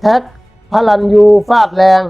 แท็กพระรันยูฟาดแรง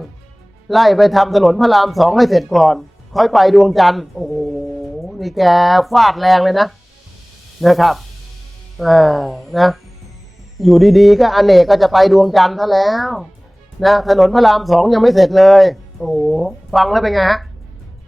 ไล่ไปทำถนนพระรามสองให้เสร็จก่อน ค่อยไปดวงจันทร์โอ้โหนี่แกฟาดแรงเลยนะนะครับอ่านะ อยู่ดีๆ ก็อเนกก็จะไปดวงจันทร์ซะแล้วนะถนนพระรามสองยังไม่เสร็จเลย โอ้โหฟังแล้วเป็นไงฮะ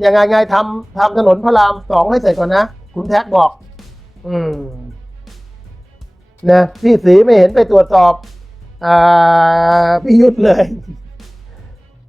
ยังไงไงทำทำถนนพระรามสองให้เสร็จก่อนนะคุณแท็กบอก อืมนะพี่สีไม่เห็นไปตรวจสอบ พี่ยุทธเลย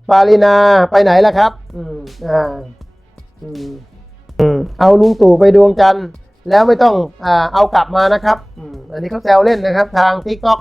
ปารินาไปไหนล่ะครับ อืมอ่าอืมอืมเอาลุงตู่ไปดวงจันทร์แล้วไม่ต้องอ่าเอากลับมานะครับอืมอันนี้เขาแซวเล่นนะครับ ทางทิกต็อก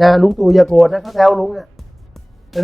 นะลุงตู่อย่าโกรธนะเขาแซวลุงเนี่ย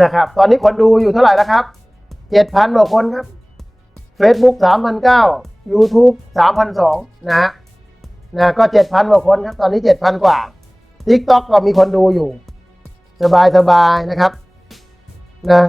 นะครับ ตอนนี้คนดูอยู่เท่าไหร่แล้วครับเจ็ดพันกว่าคนครับ Facebook สามพันเก้า YouTube สามพันสองนะฮะนะก็เจ็ดพันกว่าคนครับ ตอนนี้เจ็ดพันกว่า TikTok ก็มีคนดูอยู่ สบายสบายนะครับนะ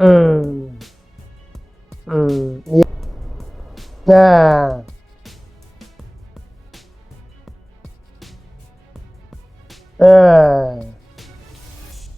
อืมอืมนี่นะเออ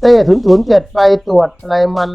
เต้ศูนย์ศูนย์เจ็ดไปตรวจอะไรมัน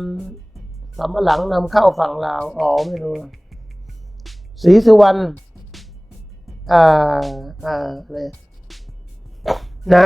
สำปะหลังนำเข้าฝั่งลาวอ๋อไม่รู้ศรีสุวรรณอ่าอ่าอะไรนะ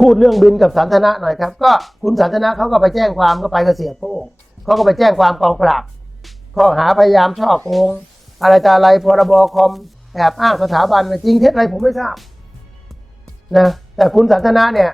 พูดเรื่องบินกับสันทนะหน่อยครับ ก็คุณสันทนะเขาก็ไปแจ้งความก็ไปกับเสียโป้งเขาก็ไปแจ้งความกองปราบข้อหาพยายามช่อโกง อะไรต่ออะไรพรบคอมแอบอ้างสถาบันจริงเท็จอะไรผมไม่ทราบนะแต่คุณสันทนะเนี่ย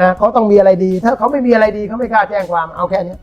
นะเขาต้องมีอะไรดี ถ้าเขาไม่มีอะไรดีเขาไม่กล้าแจ้งความเอาแค่นี้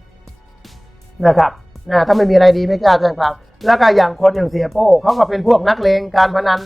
นะครับนะถ้าไม่มีอะไรดีไม่กล้าแจ้งความ แล้วก็อย่างคนอย่างเสียโป้เขาก็เป็นพวกนักเลงการพนัน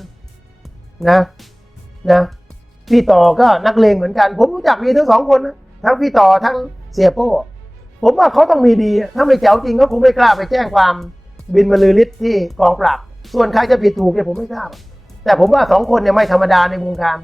นะนะ พี่ต่อก็นักเลงเหมือนกัน ผมรู้จักมีทั้งสองคนนะทั้งพี่ต่อทั้งเสียโป้ผมว่าเขาต้องมีดี ถ้าไม่แจ๋วจริงก็คงไม่กล้าไปแจ้งความบินบรรลือฤทธิ์ที่กองปราบ ส่วนใครจะผิดถูกเนี่ยผมไม่ทราบ แต่ผมว่าสองคนเนี่ยไม่ธรรมดาในวงการ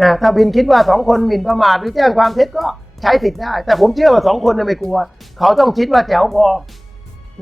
นะถ้าบินคิดว่าสองคนหมิ่นประมาทหรือแจ้งความเท็จก็ใช้สิทธิ์ได้ แต่ผมเชื่อว่าสองคนเนี่ยไม่กลัว เขาต้องคิดว่าแจ๋วพอ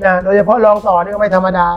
นะโดยเฉพาะรองต่อเนี่ยก็ไม่ธรรมดา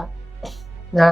นะ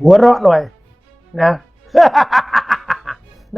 หัวเราะหน่อยนะ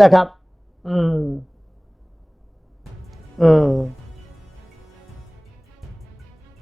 นะครับ อืม อืม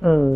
อืม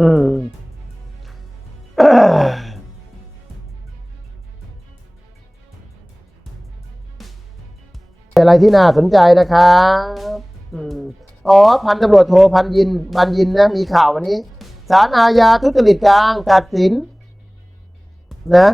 อืม อะไรที่น่าสนใจนะครับอ๋อพันตำรวจโทพันยินบันยินนะมีข่าววันนี้ศาลอาญาทุจริตกลางตัดสิน นะ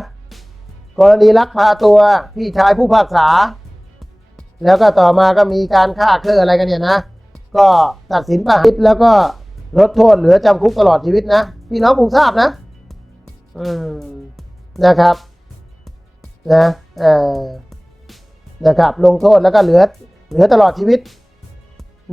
กรณีลักพาตัวพี่ชายผู้พิพากษา แล้วก็ต่อมาก็มีการฆ่าเครืออะไรกันเนี่ยนะ ก็ตัดสินประหารแล้วก็ลดโทษเหลือจำคุกตลอดชีวิตนะ พี่น้องคงทราบนะ อืมนะครับ นะเออ นะครับ ลงโทษแล้วก็เหลือเหลือตลอดชีวิต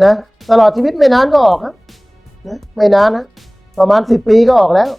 นะตลอดชีวิตไม่นานก็ออกนะไม่นานนะประมาณสิบปีก็ออกแล้ว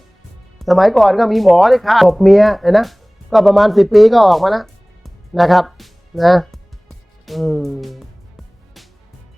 สมัยก่อนก็มีหมอที่ฆ่าศพเมียนะก็ประมาณสิบปีก็ออกมาแล้วนะครับ นะอืม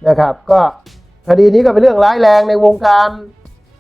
นะครับ ก็คดีนี้ก็เป็นเรื่องร้ายแรงในวงการ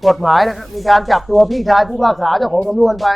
กฎหมายนะครับ มีการจับตัวพี่ชายผู้พิพากษาเจ้าของสำนวนไป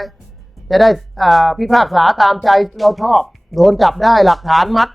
จะได้อ่าพิพากษาตามใจเราชอบ โดนจับได้หลักฐานมัด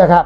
นะครับ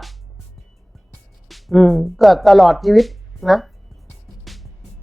อืม ก็ตลอดชีวิตนะ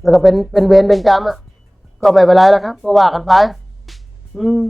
แล้วก็เป็นเป็นเวรเป็นกรรมอะ ก็ไม่เป็นไรแล้วครับก็ว่ากันไป อืม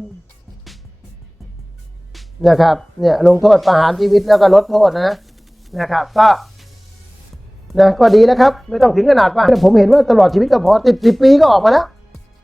นะครับ เนี่ย ลงโทษประหารชีวิตแล้วก็ลดโทษนะนะครับ ก็นะก็ดีแล้วครับ ไม่ต้องถึงขนาดว่าผมเห็นว่าตลอดชีวิตก็พอติดสิบปีก็ออกมาแล้ว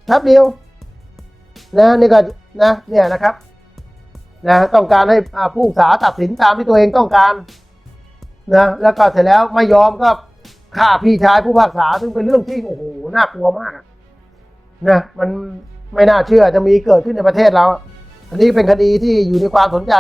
ครับเดียว นะนี่ก็นะ เนี่ยนะครับ นะต้องการให้ผู้พิพากษาตัดสินตามที่ตัวเองต้องการนะแล้วก็เสร็จแล้วไม่ยอมก็ฆ่าพี่ชายผู้พิพากษาซึ่งเป็นเรื่องที่โอ้โหน่ากลัวมากนะมันไม่น่าเชื่อจะมีเกิดขึ้นในประเทศเรา อันนี้เป็นคดีที่อยู่ในความสนใจ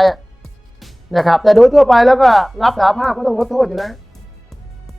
นะครับ แต่โดยทั่วไปแล้วก็รับสารภาพก็ต้องลดโทษอยู่แล้ว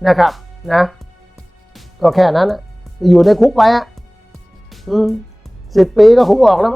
นะครับนะ ก็แค่นั้นนะอยู่ในคุกไปอะสิบปีก็คงออกแล้ว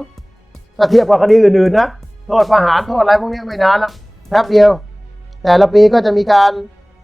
ถ้าเทียบกับคดีอื่นๆนะ โทษประหารโทษอะไรพวกนี้ไม่นานแล้วแป๊บเดียว แต่ละปีก็จะมีการ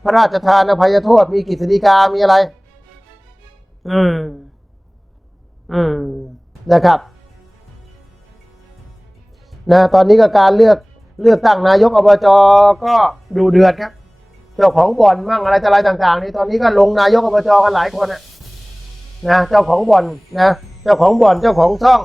พระราชทานอภัยโทษ มีกฤษฎีกามีอะไร อืม อืมนะครับนะตอนนี้ก็การเลือกเลือกตั้งนายกอบจก็ดูเดือดครับเจ้าของบ่อนมั่งอะไรออะไรต่าง ๆ นี่ตอนนี้ก็ลงนายกอบจกันหลายคนนะนะเจ้าของบ่อนนะ เจ้าของบ่อนเจ้าของช่อง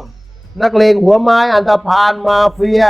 นักเลงหัวไม้อันตพานมาเฟีย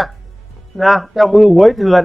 นะเจ้ามือหวยเถื่อน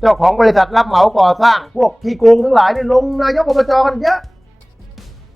เจ้าของบริษัทรับเหมาก่อสร้าง พวกขี้โกงทั้งหลายนี่ลงนายกอบจกันเยอะ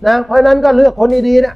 นะเพราะนั้นก็เลือกคนดีๆนะ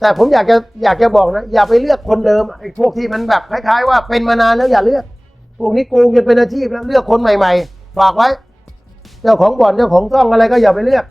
แต่ผมอยากจะอยากจะบอกนะ อย่าไปเลือกคนเดิมไอ้พวกที่มันแบบคล้ายๆว่าเป็นมานานแล้วอย่าเลือก พวกนี้โกงจนเป็นอาชีพแล้วเลือกคนใหม่ ๆ ฝากไว้ เจ้าของบ่อนเจ้าของช่องอะไรก็อย่าไปเลือก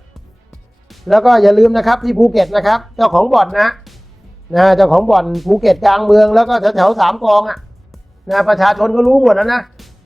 แล้วก็อย่าลืมนะครับที่ภูเก็ตนะครับ เจ้าของบ่อนนะ นะเจ้าของบ่อนภูเก็ตกลางเมืองแล้วก็แถวๆสามกองอะนะประชาชนก็รู้หมดแล้วนะ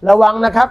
ระวังนะครับ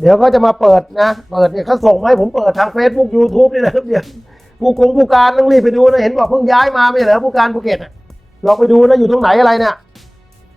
เดี๋ยวก็จะมาเปิดนะ เปิดเนี่ยเขาส่งมาให้ผมเปิดทาง Facebook YouTube นี่นะครับเดี๋ยวผู้กงผู้การต้องรีบไปดูนะเห็นบอกเพิ่งย้ายมาไม่เหรอผู้การภูเก็ตอะลองไปดูนะอยู่ตรงไหนอะไรเนี่ย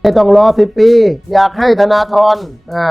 ไม่ต้องรอสิบปี อยากให้ธนาธรอ่า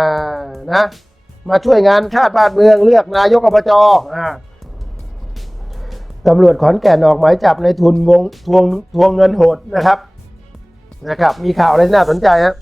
นะ มาช่วยงานชาติบ้านเมืองเลือกนายกอบจอ่า ตำรวจขอนแก่นออกหมายจับในทุนวงทวงทวงเงินโหดนะครับ นะครับ มีข่าวอะไรน่าสนใจฮะ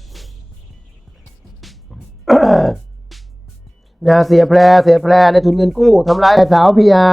นะเสียแพรเสียแพรในทุนเงินกู้ทำร้ายสาวพีอา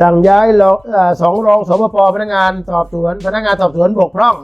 สั่งย้ายองเอ่อสองรองสมปพนักงานสอบสวน พนักงานสอบสวนบกพร่อง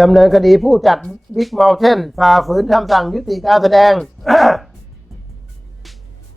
ดำเนินคดีผู้จัดบิ๊ก u ม t เทนฝ่าฝืนคำสั่งยุติการแสดง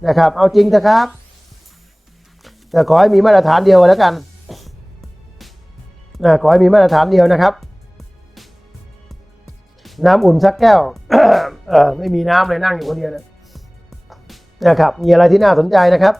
นะครับ เอาจริงเถอะครับ แต่ขอให้มีมาตรฐานเดียวแล้วกันนะขอให้มีมาตรฐานเดียวนะครับ น้ำอุ่นสักแก้วเออไม่มีน้ำเลยนั่งอยู่คนเดียวนะนะครับ มีอะไรที่น่าสนใจนะครับ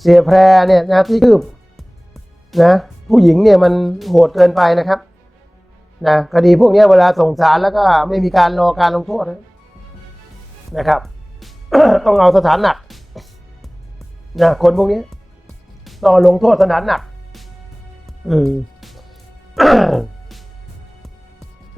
เสียแพรเนี่ยนะที่คืบนะผู้หญิงเนี่ยมันโหดเกินไปนะครับนะคดีพวกนี้เวลาส่งสารแล้วก็ไม่มีการรอการลงโทษนะนะครับ ต้องเอาสถานหนัก นะคนพวกนี้ต้องลงโทษสถานหนักอืม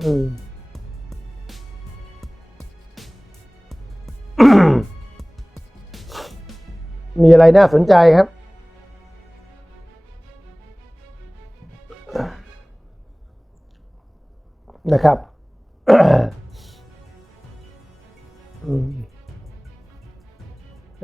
อืมมีอะไรน่าสนใจครับ นะครับ อืม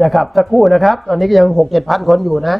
นะครับสักครู่นะครับ ตอนนี้ก็ยังหกเจ็ดพันคนอยู่นะ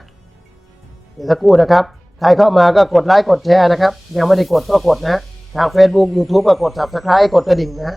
เดี๋ยวสักครู่นะครับ ใครเข้ามาก็กดไลค์กดแชร์นะครับ ยังไม่ได้กดก็กดนะทาง Facebook YouTube ก็กด subscribe กดกระดิ่งนะ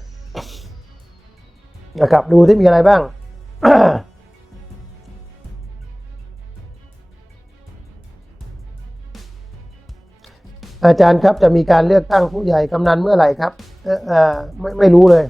นะครับ ดูที่มีอะไรบ้างอาจารย์ครับจะมีการเลือกตั้งผู้ใหญ่กำนันเมื่อไหร่ครับ เออเออไม่ไม่รู้เลย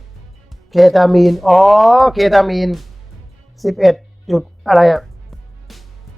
เคตามีน อ๋อ เคตามีน สิบเอ็ดจุดอะไรอะ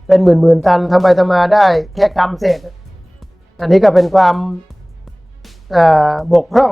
เป็นหมื่นหมื่นตันทำไปทำมาได้แค่กำเศษ อันนี้ก็เป็นความบกพร่อง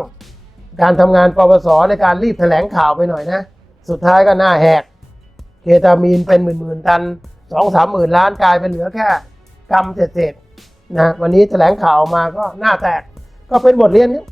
การทำงานปปสในการรีบแถลงข่าวไปหน่อยนะ สุดท้ายก็หน้าแหก เคตามีนเป็นหมื่นหมื่นตันสองสามหมื่นล้านกลายเป็นเหลือแค่กำเศษๆนะวันนี้แถลงข่าวมาก็หน้าแตก ก็เป็นบทเรียนครับ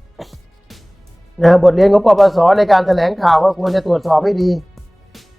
นะบทเรียนของปปสในการแถลงข่าวก็ควรจะตรวจสอบให้ดี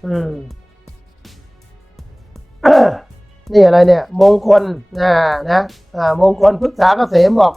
อืม นี่อะไรเนี่ย มงคลนะนะมงคลพฤกษาเกษมบอก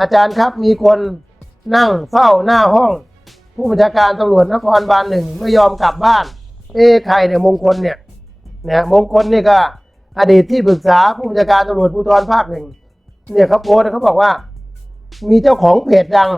อาจารย์ครับมีคนนั่งเฝ้าหน้าห้อง ผู้บัญชาการตำรวจนครบาลหนึ่งไม่ยอมกลับบ้าน เอ๊ะใครเนี่ยมงคลเนี่ยเนี่ยมงคลนี่ก็ อดีตที่ปรึกษาผู้บัญชาการตำรวจภูธรภาคหนึ่งเนี่ยเขาโพสเขาบอกว่า มีเจ้าของเพจดัง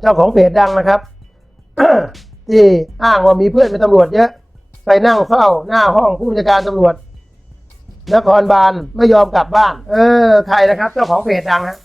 เจ้าของเพจดังนะครับที่อ้างว่ามีเพื่อนเป็นตำรวจเยอะ ไปนั่งเฝ้าหน้าห้องผู้บัญชาการตำรวจ นครบาลไม่ยอมกลับบ้าน เออ ใครนะครับ เจ้าของเพจดังฮะ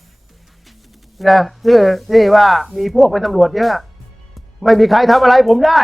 นะชื่อที่ว่ามีพวกเป็นตำรวจเยอะ ไม่มีใครทำอะไรผมได้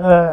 เออ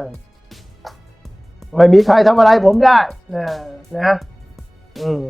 ไม่มีใครทำอะไรผมได้นะนะอืม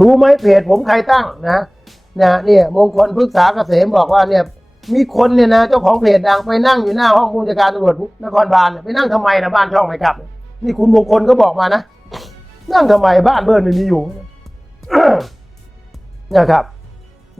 รู้ไหมเพจผมใครตั้งนะนะเนี่ย มงคลพฤกษาเกษมบอกว่าเนี่ย มีคนเนี่ยนะเจ้าของเพจดังไปนั่งอยู่หน้าห้องผู้จัดการตำรวจนครบาลไปนั่งทำไมนะบ้านช่องไม่กลับ นี่คุณมงคลก็บอกมานะ นั่งทำไมบ้านเบิร์นไม่มีอยู่นะครับ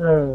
เออ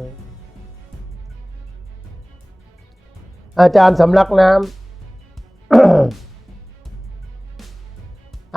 อาจารย์สำลักน้ำ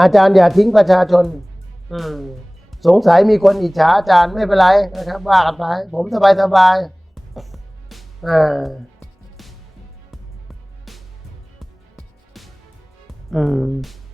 อาจารย์อย่าทิ้งประชาชนสงสัยมีคนอิจฉาอาจารย์ไม่เป็นไรนะครับว่ากันไป ผมสบายสบาย ๆอ่าอืม